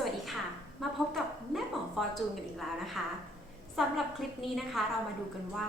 สวัสดีค่ะ มาพบกับแม่หมอฟอร์จูนกันอีกแล้วนะคะสำหรับคลิปนี้นะคะ เรามาดูกันว่า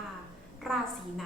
ราศีไหน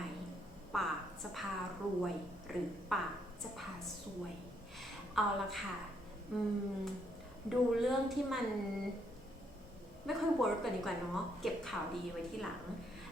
ปากจะพารวย หรือปากจะพาซวย เอาละค่ะดูเรื่องที่มัน ไม่ค่อยเวิร์กกันดีกว่าเนาะเก็บข่าวดีไว้ที่หลัง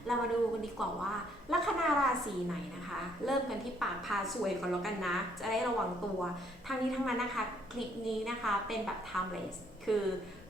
เรามาดูกันดีกว่าว่าลัคนาราศีไหนนะคะ เริ่มกันที่ปากพาสวยก่อนแล้วกันนะ จะได้ระวังตัวทางนี้ทั้งนั้นนะคะ คลิปนี้นะคะเป็นแบบ timeless คือ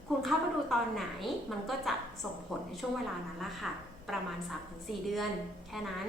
คุณเข้ามาดูตอนไหนมันก็จะส่งผลในช่วงเวลานั้นละค่ะ ประมาณ 3-4 เดือน แค่นั้น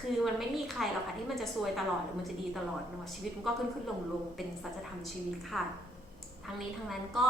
คือมันไม่มีใครหรอกค่ะที่มันจะซวยตลอดหรือมันจะดีตลอดเนาะชีวิตมันก็ขึ้นขึ้นลงลงเป็นสัจธรรมชีวิตค่ะ ทั้งนี้ทั้งนั้นก็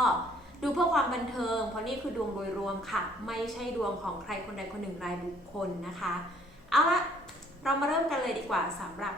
ดูเพื่อความบันเทิง เพราะนี่คือดวงโดยรวมค่ะ ไม่ใช่ดวงของใครคนใดคนหนึ่งรายบุคคลนะคะ เอาละเรามาเริ่มกันเลยดีกว่าสำหรับ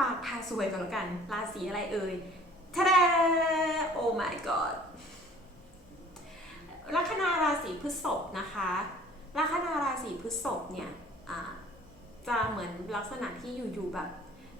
ปากพาสวยกันแล้วกัน ราศีอะไรเอ่ยทะเดโอ้ my god ลัคนาราศีพฤษภนะคะลัคนาราศีพฤษภเนี่ยจะเหมือนลักษณะที่อยู่ๆแบบ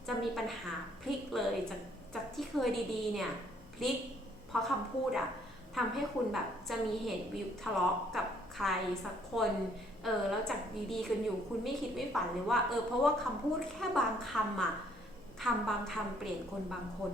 จะมีปัญหาพลิกเลยจากจากที่เคยดีๆเนี่ยพลิกเพราะคำพูดอะทำให้คุณแบบจะมีเหตุวิวทะเลาะกับใครสักคนเออแล้วจากดีๆกันอยู่คุณไม่คิดไม่ฝันเลยว่าเออเพราะว่าคำพูดแค่บางคำอะคำบางคำเปลี่ยนคนบางคน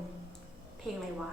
เพลงอะไรวะ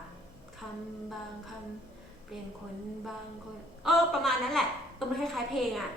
คำบางคำ เปลี่ยนคนบางคน เออ ประมาณนั้นแหละเออมันคล้ายๆเพลงอะ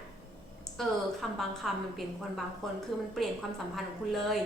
เออคำบางคำมันเปลี่ยนคนบางคน คือมันเปลี่ยนความสัมพันธ์ของคุณเลย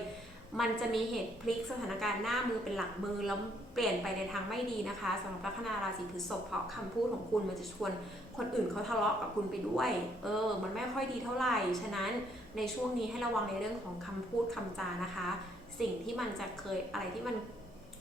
มันจะมีเหตุพลิกสถานการณ์หน้ามือเป็นหลังมือแล้วเปลี่ยนไปในทางไม่ดีนะคะสำหรับลัคนาราศีพฤษภเพราะคำพูดของคุณมันจะชวนคนอื่นเขาทะเลาะกับคุณไปด้วย เออ มันไม่ค่อยดีเท่าไหร่ฉะนั้นในช่วงนี้ให้ระวังในเรื่องของคำพูดคำจานะคะ สิ่งที่มันจะเคยอะไรที่มัน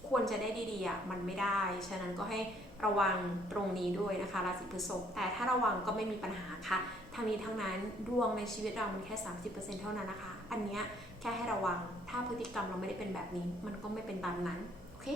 ควรจะได้ดีๆอะมันไม่ได้ ฉะนั้นก็ให้ ระวังตรงนี้ด้วยนะคะราศีพฤษภแต่ถ้าระวังก็ไม่มีปัญหาค่ะทางนี้ทั้งนั้นดวงในชีวิตเรามันแค่ 30%เท่านั้นนะคะ อันเนี้ยแค่ให้ระวังถ้าพฤติกรรมเราไม่ได้เป็นแบบนี้ มันก็ไม่เป็นตามนั้นโอเค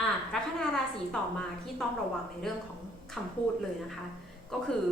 อะลัคนาราศีต่อมาที่ต้องระวังในเรื่องของคำพูดเลยนะคะ ก็คือ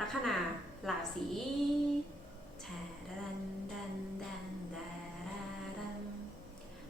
ลัคนาราศีแทดันดันดันดาดัน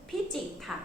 พิจิกค่ะ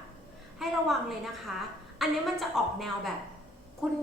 ให้ระวังเลยนะคะ อันนี้มันจะออกแนวแบบ คุณ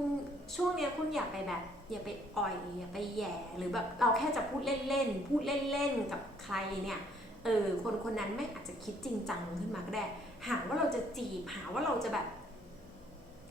ช่วงเนี้ยคุณอย่าไปแบบ อย่าไปอ่อยอย่าไปแย่หรือแบบเราแค่จะพูดเล่นๆพูดเล่นๆกับใครเนี่ยเออคนคนนั้นไม่อาจจะคิดจริงจังขึ้นมาก็ได้ หาว่าเราจะจีบหาว่าเราจะแบบ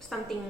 something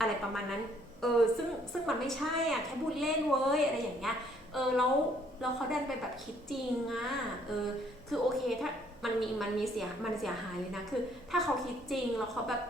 อะไรประมาณนั้นเออซึ่งซึ่งมันไม่ใช่อะแค่พูดเล่นเว้ยอะไรอย่างเงี้ยเออแล้วแล้วเขาดันไปแบบคิดจริงอะเออคือโอเคถ้ามันมีมันมีเสียมันเสียหายเลยนะคือ ถ้าเขาคิดจริงแล้วเขาแบบ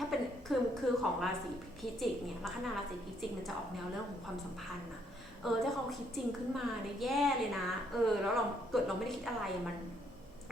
ถ้าเป็นคือคือของราศีพิจิกเนี่ยลัคนาราศีพิจิกมันจะออกแนวเรื่องของความสัมพันธ์นะเออถ้าเขาคิดจริงขึ้นมาเนี่ยแย่เลยนะ เออ แล้วเราเกิดเราไม่ได้คิดอะไรมัน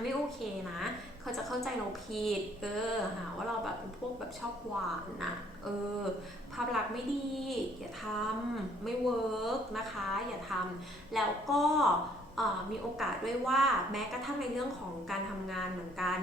ไม่โอเคนะ เขาจะเข้าใจเราผิด เออ หาว่าเราแบบเป็นพวกแบบชอบหวานนะเออ ภาพลักษณ์ไม่ดี อย่าทำไม่เวิร์กนะคะ อย่าทำแล้วก็ออมีโอกาสด้วยว่าแม้กระทั่งในเรื่องของการทำงานเหมือนกัน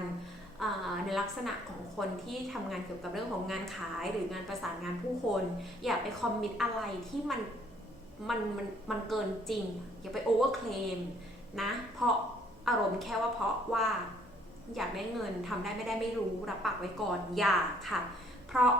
ในลักษณะของคนที่ทำงานเกี่ยวกับเรื่องของงานขาย หรืองานประสานงานผู้คน อย่าไปคอมมิตอะไรที่มันมันมันมันเกินจริง อย่าไปโอเวอร์เคลมนะเพราะอารมณ์แค่ว่าเพราะว่าอยากได้เงินทำได้ไม่ได้ไม่รู้รับปากไว้ก่อนอย่าค่ะ เพราะ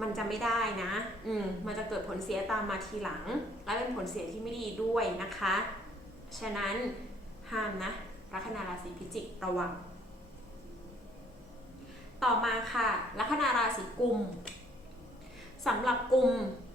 มันจะไม่ได้นะ อืมมันจะเกิดผลเสียตามมาทีหลัง และเป็นผลเสียที่ไม่ดีด้วยนะคะ ฉะนั้นห้ามนะ ลัคนาราศีพิจิกระวัง ต่อมาค่ะลัคนาราศีกุมสำหรับกุม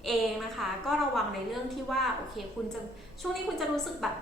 เองนะคะ ก็ระวังในเรื่องที่ว่าโอเคคุณจะช่วงนี้คุณจะรู้สึกแบบ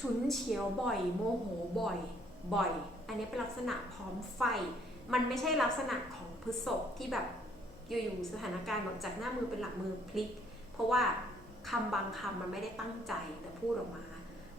ฉุนเฉียวบ่อย โมโหบ่อย บ่อย อันนี้เป็นลักษณะพร้อมไฟ มันไม่ใช่ลักษณะของพฤษภที่แบบอยู่ๆสถานการณ์แบบจากหน้ามือเป็นหลังมือพลิก เพราะว่าคำบางคำมันไม่ได้ตั้งใจแต่พูดออกมา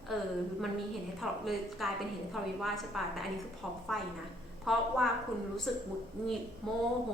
เออ มันมีเหตุให้ทะเลาะเลยกลายเป็นเหตุให้ทะเลาะวิวาใช่ปะแต่อันนี้คือพร้อมไฟนะ ราะว่าคุณรู้สึกหงุดหงิดโมโห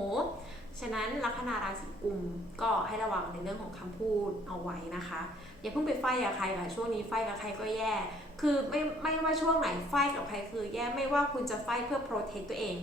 ฉะนั้นลัคนาราศีกุมก็ให้ระวังในเรื่องของคำพูดเอาไว้นะคะ อย่าเพิ่งไปไฟกับใครค่ะช่วงนี้ไฟกับใครก็แย่ คือไม่ไม่ว่าช่วงไหนไฟกับใครคือแย่ไม่ว่าคุณจะไฟเพื่อโปรเทคตัวเอง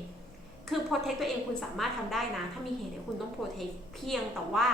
คือโปรเทคตัวเองคุณสามารถทำได้นะ ถ้ามีเหตุให้คุณต้องโปรเทคเพียงแต่ว่า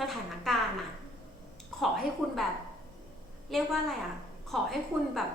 สถานการณ์อะขอให้คุณแบบ เรียกว่าอะไรอะขอให้คุณแบบ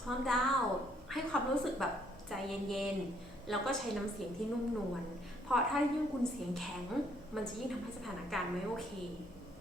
calm down ให้ความรู้สึกแบบ ใจเย็นๆ แล้วก็ใช้น้ำเสียงที่นุ่มนวล เพราะถ้ายิ่งคุณเสียงแข็ง มันจะยิ่งทำให้สถานการณ์ไม่โอเค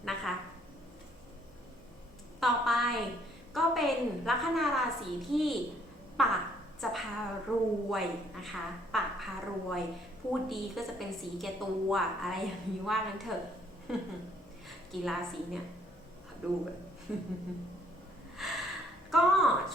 นะคะ ต่อไปก็เป็นลัคนาราศีที่ปากจะพารวยนะคะ ปากพารวย พูดดีก็จะเป็นสีแก่ตัว อะไรอย่างนี้ว่างั้นเถอะ กีฬาสีเนี่ยดูกันก็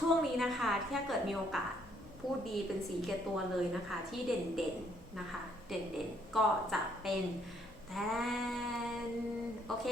ช่วงนี้นะคะถ้าเกิดมีโอกาส พูดดีเป็นสีแก่ตัวเลยนะคะ ที่เด่นๆนะคะ เด่นๆก็จะเป็นแทนโอเค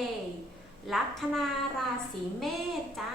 ลัคนาราศีเมษจ้า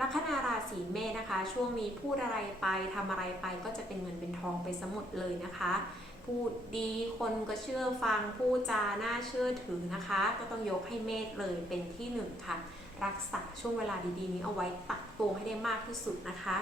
ลัคนาราศีเมษนะคะ ช่วงนี้พูดอะไรไปทำอะไรไปก็จะเป็นเงินเป็นทองไปสมดเลยนะคะ พูดดีคนก็เชื่อฟังพูดจาน่าเชื่อถือนะคะ ก็ต้องยกให้เมษเลยเป็นที่หนึ่งค่ะ รักษาช่วงเวลาดีๆ นี้เอาไว้ตักตัวให้ได้มากที่สุดนะคะ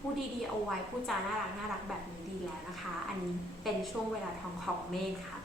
พูดดีๆเอาไว้พูดจาน่ารักน่ารักแบบนี้ดีแล้วนะคะ อันนี้เป็นช่วงเวลาทองของเมษค่ะ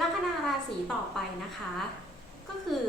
ลัคนาราศีต่อไปนะคะ ก็คือ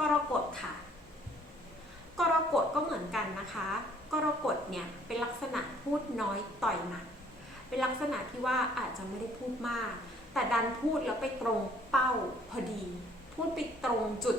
กรกฎค่ะ กรกฎก็เหมือนกันนะคะ กรกฎเนี่ยเป็นลักษณะพูดน้อยต่อยหนัก เป็นลักษณะที่ว่าอาจจะไม่ได้พูดมาก แต่ดันพูดแล้วไปตรงเป้าพอดี พูดไปตรงจุด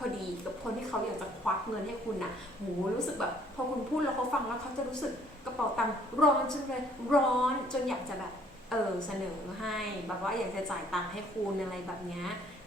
พอดีกับคนที่เขาอยากจะควักเงินให้คุณนะโหรู้สึกแบบพอคุณพูดแล้วเขาฟังแล้วเขาจะรู้สึกกระเป๋าตังค์ร้อนจังเลยร้อนจนอยากจะแบบเออเสนอให้แบบว่าอยากจะจ่ายตังค์ให้คุณอะไรแบบนี้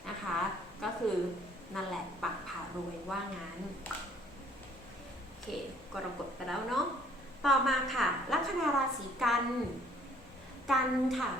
นะคะ ก็คือนั่นแหละปากผ่ารวยว่างั้นโอเคกรกฎไปแล้วเนาะต่อมาค่ะลัคนาราศีกัน กันค่ะ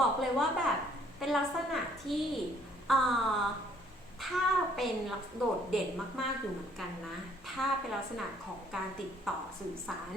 บอกเลยว่าแบบเป็นลักษณะที่ เป็นโดดเด่นมาก ๆ อยู่เหมือนกันนะ ถ้าเป็นลักษณะของการติดต่อสื่อสาร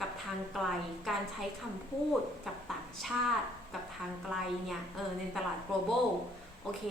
กับทางไกล การใช้คำพูดกับต่างชาติ กับทางไกลเนี่ยเออในตลาด global โอเค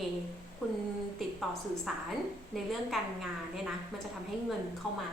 คุณติดต่อสื่อสารในเรื่องการงานเนี่ยนะ มันจะทำให้เงินเข้ามา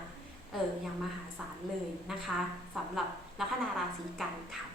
เอออย่างมหาศาลเลยนะคะสำหรับลัคนาราศีกันค่ะ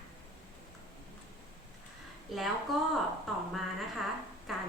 แล้วก็ต่อมานะคะ กัน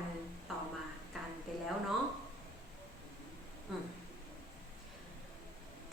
ต่อมากันไปแล้วเนาะ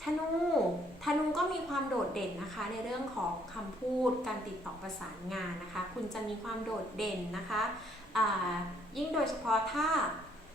ธนู ธนูก็มีความโดดเด่นนะคะ ในเรื่องของคำพูด การติดต่อประสานงานนะคะ คุณจะมีความโดดเด่นนะคะยิ่งโดยเฉพาะถ้า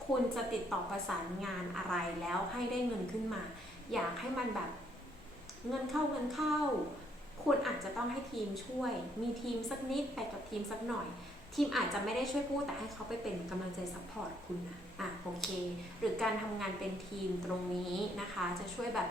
คุณจะติดต่อประสานงานอะไรแล้วให้ได้เงินขึ้นมา อยากให้มันแบบเงินเข้าเงินเข้า คุณอาจจะต้องให้ทีมช่วย มีทีมสักนิดไปกับทีมสักหน่อย ทีมอาจจะไม่ได้ช่วยพูดแต่ให้เขาไปเป็นกำลังใจซัพพอร์ตคุณนะอะโอเค หรือการทำงานเป็นทีมตรงนี้นะคะ จะช่วยแบบ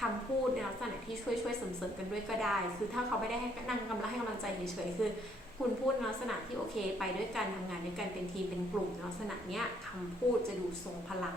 คำพูดในลักษณะที่ช่วยช่วยเสริมๆกันด้วยก็ได้ คือถ้าเขาไม่ได้ให้นั่งกำลังให้กำลังใจเฉยๆคือ คุณพูดในลักษณะที่โอเค ไปด้วยกันทำงานด้วยกันเป็นทีมเป็นกลุ่มในลักษณะเนี้ยคำพูดจะดูทรงพลัง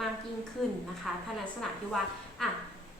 มากยิ่งขึ้นนะคะถ้าลักษณะที่ว่าอะ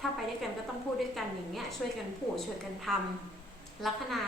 ถ้าไปด้วยกันก็ต้องพูดด้วยกันอย่างเงี้ยช่วยกันพูดช่วยกันทำลัคนา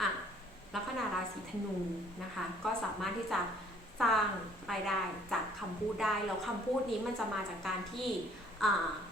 อะ ลัคนาราศีธนูนะคะ ก็สามารถที่จะสร้างรายได้จากคำพูดได้แล้วคำพูดนี้มันจะมาจากการที่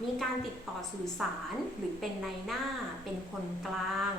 มีการติดต่อสื่อสารหรือเป็นในหน้าเป็นคนกลาง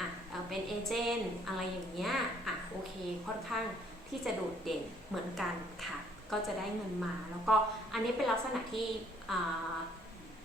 อะเป็นเอเจนต์อะไรอย่างเงี้ยอะโอเคค่อนข้างที่จะโดดเด่นเหมือนกันค่ะ ก็จะได้เงินมา แล้วก็อันนี้เป็นลักษณะที่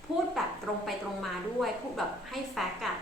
พูดแบบตรงไปตรงมาด้วย พูดแบบให้แฟกต์อะ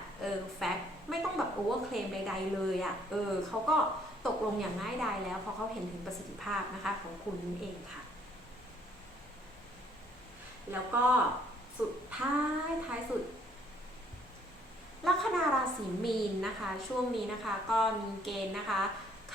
เลมใดๆเลยอะเออเขาก็ตกลงอย่างง่ายดายแล้วเพราะเขาเห็นถึงประสิทธิภาพนะคะของคุณนั่นเองค่ะ แล้วก็สุดท้ายท้ายสุดลัคนาราศีมีนนะคะ ช่วงนี้นะคะก็มีเกณฑ์นะคะ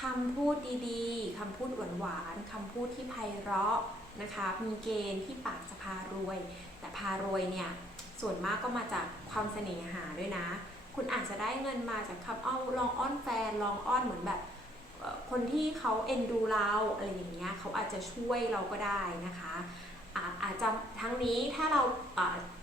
คำพูดดีๆคำพูดหวานๆคำพูดที่ไพเราะนะคะ มีเกณฑ์ที่ปากจะพารวย แต่พารวยเนี่ยส่วนมากก็มาจากความเสน่หาด้วยนะ คุณอาจจะได้เงินมาจากคำเอาลองอ้อนแฟนลองอ้อนเหมือนแบบคนที่เขาเอ็นดูเราอะไรอย่างเงี้ยเขาอาจจะช่วยเราก็ได้นะคะอาจจะทั้งนี้ถ้าเรา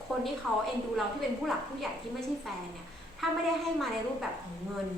คนที่เขาเอ็นดูเราที่เป็นผู้หลักผู้ใหญ่ที่ไม่ใช่แฟนเนี่ยถ้าไม่ได้ให้มาในรูปแบบของเงิน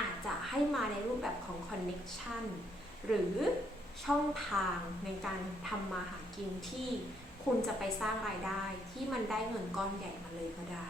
อาจจะให้มาในรูปแบบของคอนเน็ชันหรือช่องทางในการทำมาหากินที่คุณจะไปสร้างรายได้ที่มันได้เงินก้อนใหญ่มาเลยก็ได้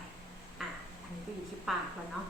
อันนี้ก็อยู่ที่ปากแล้วเนาะ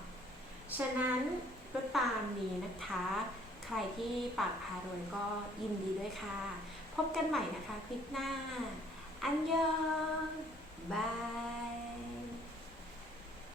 ฉะนั้นก็ตามนี้นะคะ ใครที่ปากพารวยก็ยินดีด้วยค่ะ พบกันใหม่นะคะคลิปหน้า อันยองบาย